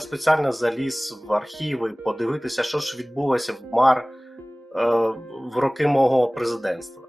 спеціально заліз в архіви подивитися, що ж відбулося в МАР е, в роки мого президентства.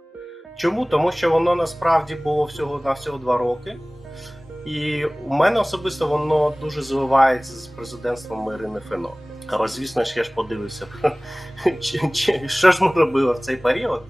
Чому? Тому що воно насправді було всього на всього два роки. І у мене особисто воно дуже звивається з президентством Ірини Фено. Але, звісно ж, я ж подивився, що ж ми робили в цей період.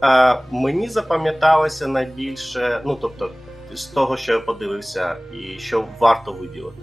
А, мені запам'яталося найбільше, ну тобто, з того, що я подивився, і що варто виділити.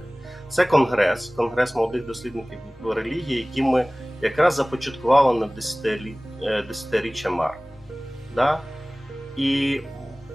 Це конгрес, конгрес молодих дослідників релігії, який ми якраз започаткували на е, десятиріччя МАР. Да? І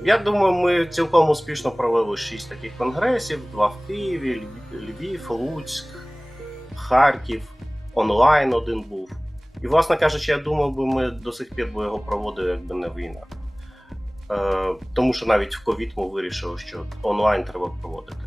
я думаю, ми цілком успішно провели шість таких конгресів: два в Києві, Львів, Луцьк, Харків, онлайн один був. І, власне кажучи, я думав би, ми до сих пір би його проводили, якби не війна. Е, тому що навіть в ковід ми вирішили, що онлайн треба проводити.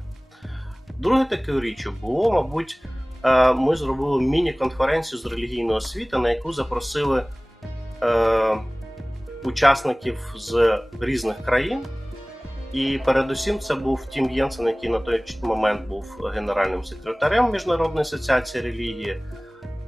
Друге таке річ було, мабуть, е, ми зробили міні-конференцію з релігійної освіти, на яку запросили е, учасників з різних країн. І передусім це був Тім Єнсен, який на той момент був генеральним секретарем Міжнародної асоціації релігії,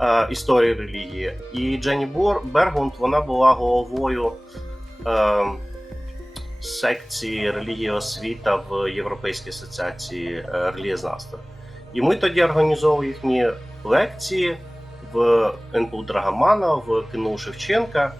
е, історії релігії. І Дженні Бор Бергунд вона була головою е, секції релігії освіта в Європейській асоціації е, релігієзнавства. І ми тоді організовували їхні лекції в НПУ Драгомана, в КНУ Шевченка.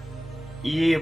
І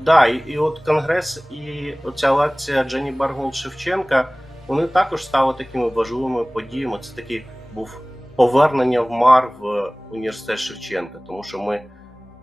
да, і, і от конгрес, і оця лекція Дженні Баргун Шевченка, вони також стали такими важливими подіями. Це такий був повернення в МАР в університет Шевченка, тому що ми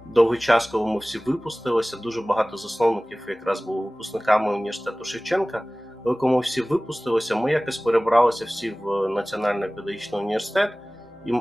довгий час, коли ми всі випустилися, дуже багато засновників якраз були випускниками університету Шевченка. Але коли ми всі випустилися, ми якось перебралися всі в Національний педагогічний університет, і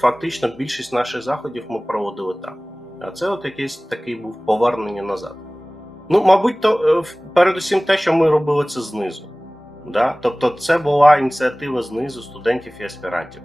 фактично більшість наших заходів ми проводили там. А це от якийсь такий був повернення назад. Ну, мабуть, то е, передусім те, що ми робили це знизу. Да? Тобто, це була ініціатива знизу студентів і аспірантів.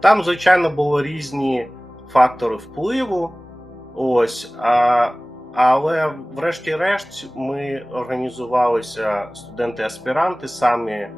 Там, звичайно, були різні фактори впливу. Ось, а, але врешті-решт ми організувалися студенти-аспіранти, самі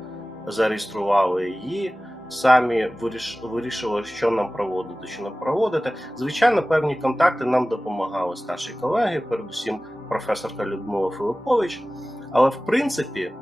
зареєстрували її, самі виріш, вирішили, що нам проводити, що не проводити. Звичайно, певні контакти нам допомагали старші колеги, передусім професорка Людмила Филиппович. Але в принципі,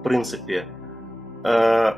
в принципі, е,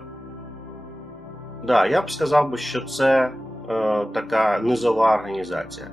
да, я б сказав би, що це е, така низова організація.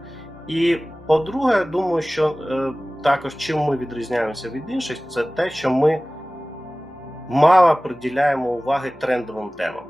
І по-друге, я думаю, що е, також чим ми відрізняємося від інших, це те, що ми мало приділяємо уваги трендовим темам.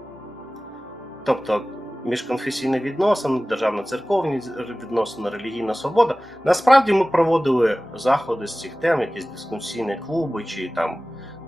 Тобто міжконфесійні відносини, державно-церковні відносини, релігійна свобода. Насправді ми проводили заходи з цих тем, якісь дискусійні клуби, чи там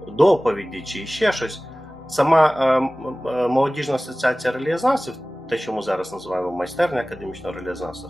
доповіді, чи ще щось. Сама е, е, молодіжна асоціація релігієзнавців, те, що ми зараз називаємо майстерня академічного релігієзнавства,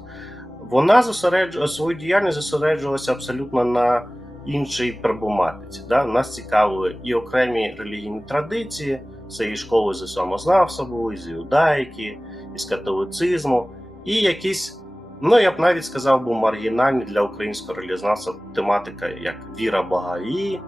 вона зосереджу свою діяльність зосереджувалася абсолютно на іншій проблематиці. Да? Нас цікавили і окремі релігійні традиції, це і школи з самознавства були, з іудаїки, із католицизму, і якісь, ну я б навіть сказав, би, маргінальні для українського релігієзнавства тематика, як віра Багаї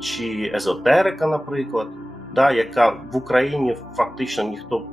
чи езотерика, наприклад, да, яка в Україні фактично ніхто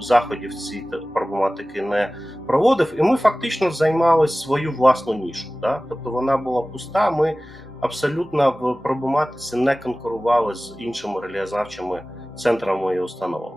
заходів цієї проблематики не проводив, і ми фактично займали свою власну нішу. Да? Тобто вона була пуста. Ми абсолютно в проблематиці не конкурували з іншими релігієзнавчими центрами і установами.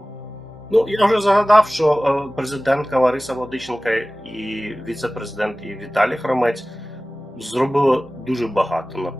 Ну, я вже згадав, що е, президентка Лариса Владиченка і віце-президент і Віталій Хромець зробили дуже багато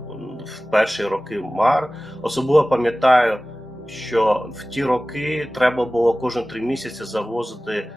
в перші роки МАР. Особливо пам'ятаю, що в ті роки треба було кожен три місяці завозити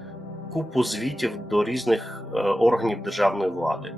купу звітів до різних е, органів державної влади.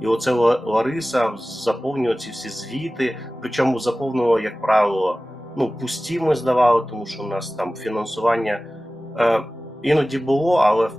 І оце Лариса заповнює ці всі звіти, причому заповнювала, як правило, ну, пусті ми здавали, тому що у нас там фінансування е, іноді було, але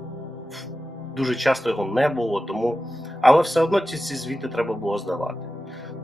дуже часто його не було. Тому, але все одно ці, ці звіти треба було здавати.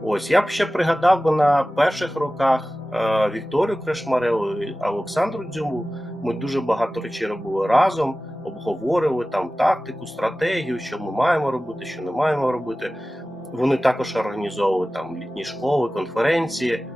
Ось я б ще пригадав би на перших роках е, Вікторію Крешмареву і Олександру Дзюму. Ми дуже багато речей робили разом, обговорювали там тактику, стратегію, що ми маємо робити, що не маємо робити. Вони також організовували там літні школи, конференції.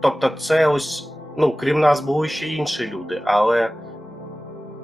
Тобто, це ось, ну крім нас, були ще інші люди, але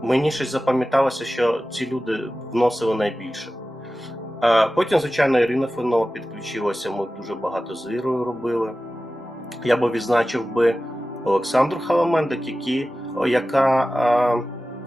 мені щось запам'яталося, що ці люди вносили найбільше. Потім, звичайно, Ірина Фенова підключилася. Ми дуже багато з Ірою робили. Я би відзначив би Олександру Халамендик, яка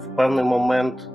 в певний момент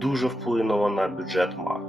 дуже вплинула на бюджет МАР.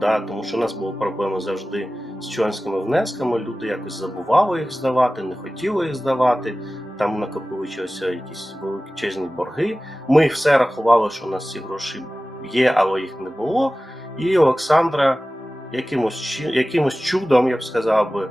Да, тому що у нас були проблеми завжди з членськими внесками. Люди якось забували їх здавати, не хотіли їх здавати. Там накопичилися якісь величезні борги. Ми все рахували, що у нас ці гроші є, але їх не було. І Олександра якимось, якимось чудом, я б сказав би,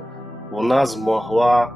вона змогла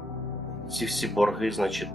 ці всі борги, значить,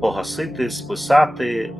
погасити, списати, е,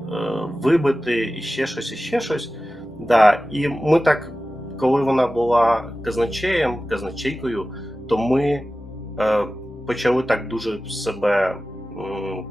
вибити і ще щось, і ще щось. Да. І ми так, коли вона була казначеєм, казначейкою, то ми е, почали так дуже себе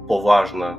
поважно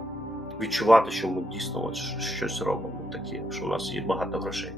відчувати, що ми дійсно щось робимо таке, що у нас є багато грошей.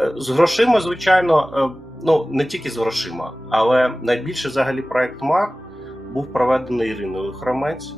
Е, З грошима, звичайно, е, ну не тільки з грошима, але найбільше взагалі проект МАР був проведений Іриною Хромець.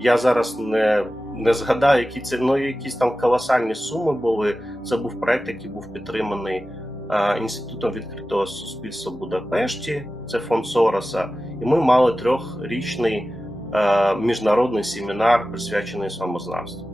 Я зараз не, не згадаю, які це ну, якісь там колосальні суми були. Це був проект, який був підтриманий е, Інститутом відкритого суспільства Будапешті, це фонд Сороса. І ми мали трьохрічний е, міжнародний семінар, присвячений самознавству.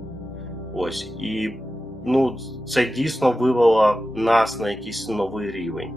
Ось і ну, це дійсно вивело нас на якийсь новий рівень.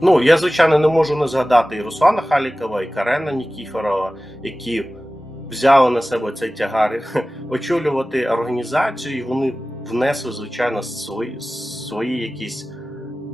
Ну, я, звичайно, не можу не згадати і Руслана Халікова, і Карена Нікіфорова, які взяли на себе цей тягар очолювати організацію, і вони внесли, звичайно, свої, свої якісь.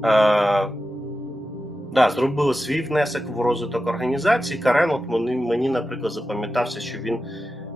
Е, да, зробили свій внесок в розвиток організації. Карен, от мені, мені, наприклад, запам'ятався, що він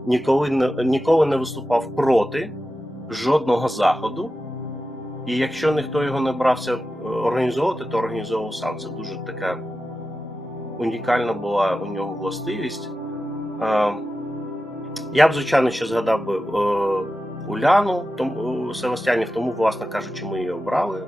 ніколи не, ніколи не виступав проти жодного заходу. І якщо ніхто його не брався е, організовувати, то організовував сам. Це дуже така унікальна була у нього властивість. Е, Я б, звичайно, ще згадав би е, Уляну Севастянів, тому, власне кажучи, ми її обрали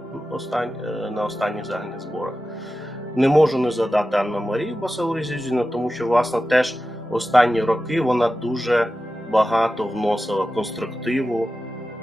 на останніх загальних зборах. Не можу не згадати Анна Марію Басауризюзіну, тому що, власне, теж останні роки вона дуже багато вносила конструктиву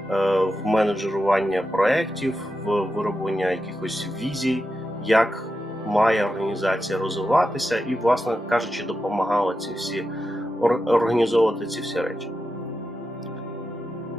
в менеджерування проєктів, в вироблення якихось візій, як має організація розвиватися, і, власне кажучи, допомагала ці всі організовувати ці всі речі.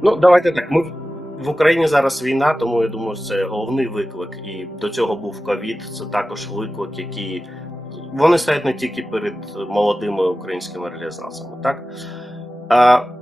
Ну, давайте так. Ми в- Україні зараз війна, тому я думаю, це головний виклик. І до цього був ковід. Це також виклик, який вони стоять не тільки перед молодими українськими релізнавцями, так?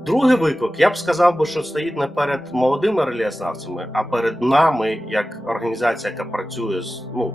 Другий виклик, я б сказав би, що стоїть не перед молодими релізнавцями, а перед нами, як організація, яка працює з ну,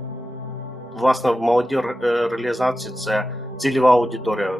власне, в молоді е, це цільова аудиторія,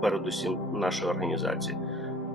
передусім нашої організації.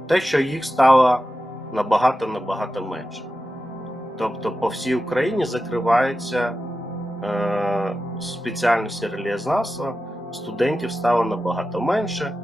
Те, що їх стало набагато набагато менше. Тобто, по всій Україні закриваються е, спеціальності релієзнавства, студентів стало набагато менше.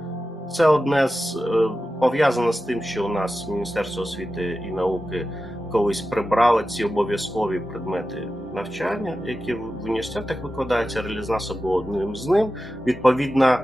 Це одне з е, пов'язано з тим, що у нас Міністерство освіти і науки колись прибрало ці обов'язкові предмети навчання, які в університетах викладаються. Релізнавство було одним з ним. Відповідно,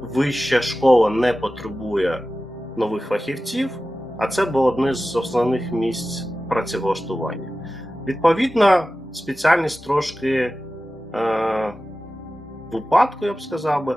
вища школа не потребує нових фахівців, а це було одне з основних місць працевлаштування. Відповідно, спеціальність трошки е, в упадку, я б сказав би.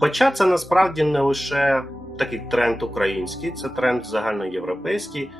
Хоча це насправді не лише такий тренд український, це тренд загальноєвропейський.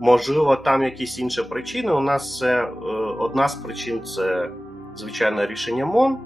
Можливо, там якісь інші причини. У нас це е, одна з причин це звичайно рішення МОН. Е,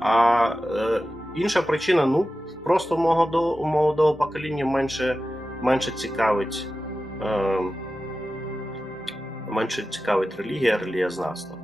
а е, інша причина ну просто молодого, молодого покоління менше, менше цікавить. Менше цікавить релігія, релігієзнавство.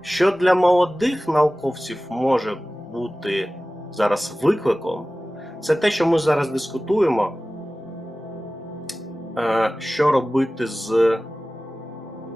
Що для молодих науковців може бути зараз викликом, це те, що ми зараз дискутуємо, е, що робити з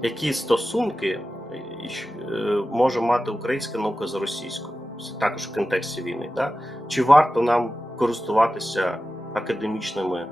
які стосунки е, може мати українська наука з російською. Це також в контексті війни. Да? Чи варто нам користуватися академічними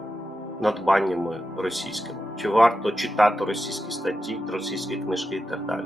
надбаннями російськими? Чи варто читати російські статті, російські книжки і так далі?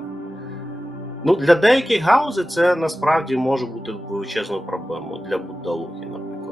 Ну, для деяких галузей це насправді може бути величезною проблемою для буддології,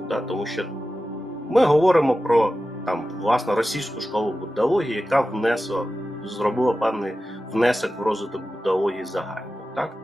Да? Тому що ми говоримо про там власне російську школу буддології, яка внесла, зробила певний внесок в розвиток буддології загально. Так?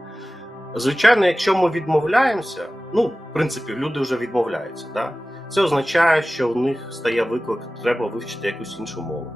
Звичайно, якщо ми відмовляємося, ну, в принципі, люди вже відмовляються. Да? Це означає, що в них стає виклик, треба вивчити якусь іншу мову.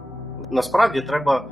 Насправді треба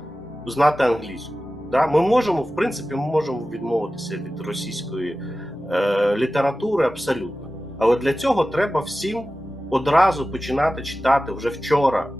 знати англійську. Да? Ми можемо, в принципі, ми можемо відмовитися від російської е, літератури абсолютно. Але для цього треба всім одразу починати читати вже вчора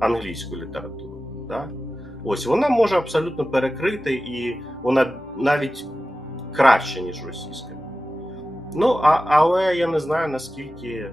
англійську літературу. Да? Ось вона може абсолютно перекрити, і вона навіть краще, ніж російська. Ну, а, але я не знаю, наскільки е,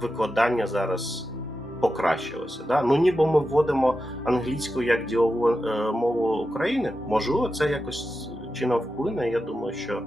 викладання зараз покращилося. Да? Ну, ніби ми вводимо англійську як ділову е, мову України. Можливо, це якось чином вплине. Я думаю, що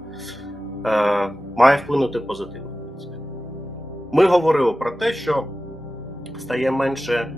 має вплинути позитивно. Ми говорили про те, що стає менше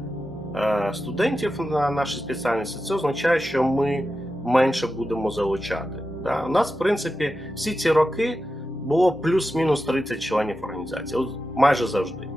е, студентів на нашій спеціальності. Це означає, що ми менше будемо залучати. У нас, в принципі, всі ці роки було плюс-мінус 30 членів організації, майже завжди.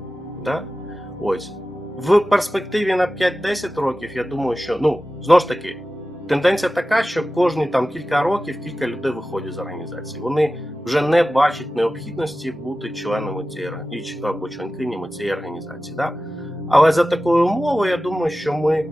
Ось. В перспективі на 5-10 років, я думаю, що ну, знову ж таки, тенденція така, що кожні там кілька років кілька людей виходять з організації. Вони вже не бачать необхідності бути членами цієї або членкинями цієї організації. Да? Але за такою умовою, я думаю, що ми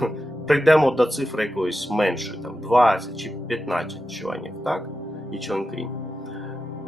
прийдемо до цифри якоїсь меншої, там 20 чи 15 членів, так? І членкинь.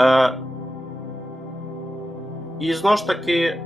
Е, і знову ж таки,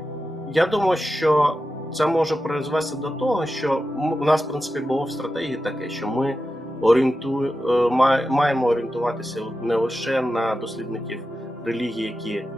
я думаю, що це може призвести до того, що у нас, в принципі, було в стратегії таке, що ми орієнту... е, маємо орієнтуватися не лише на дослідників релігії, які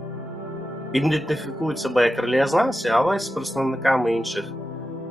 ідентифікують себе як релігієзнавці, але й з представниками інших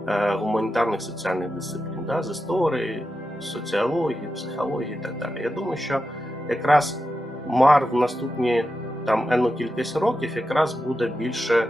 е, гуманітарних соціальних дисциплін, да, з історії, соціології, психології і так далі. Я думаю, що якраз МАР в наступні там енну кількість років якраз буде більше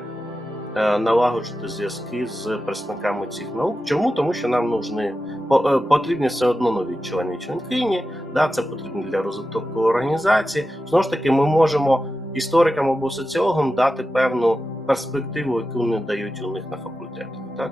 налагоджувати зв'язки з представниками цих наук. Чому? Тому що нам нужні, е, потрібні все одно нові члени членкині, да, це потрібно для розвитку організації. Знову ж таки, ми можемо історикам або соціологам дати певну перспективу, яку не дають у них на факультетах. Так?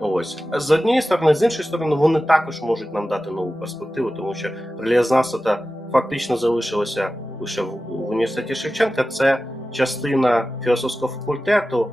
Ось з однієї сторони, з іншої сторони, вони також можуть нам дати нову перспективу, тому що релігієзнавство та фактично залишилося лише в університеті Шевченка. Це частина філософського факультету.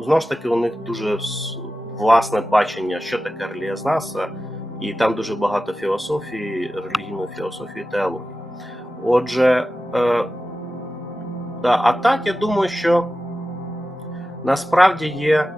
Знову ж таки, у них дуже власне бачення, що таке релігієзнавство, і там дуже багато філософії, релігійної філософії, теології. Отже, е, да, а так я думаю, що насправді є.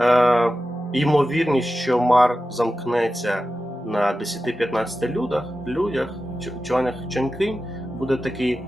Е, ймовірність, що Мар замкнеться на 10-15 людях, людях, ч- членах членкинь, буде такий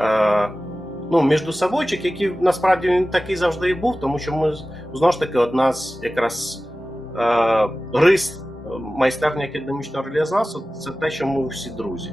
е, ну, міждусавойчик, який насправді він такий завжди і був, тому що ми знову ж таки одна з якраз е, рис е, майстерні академічного релізнавства це те, що ми всі друзі.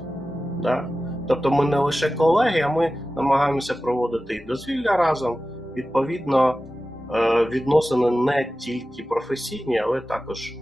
Да? Тобто ми не лише колеги, а ми намагаємося проводити і дозвілля разом. Відповідно, е, відносини не тільки професійні, але також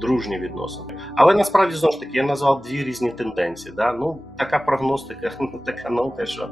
дружні відносини. Але насправді знову ж таки я назвав дві різні тенденції. Да? Ну, така прогностика, ну, така наука, що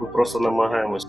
ми просто намагаємося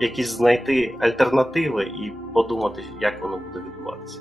якісь знайти альтернативи і подумати, як воно буде відбуватися.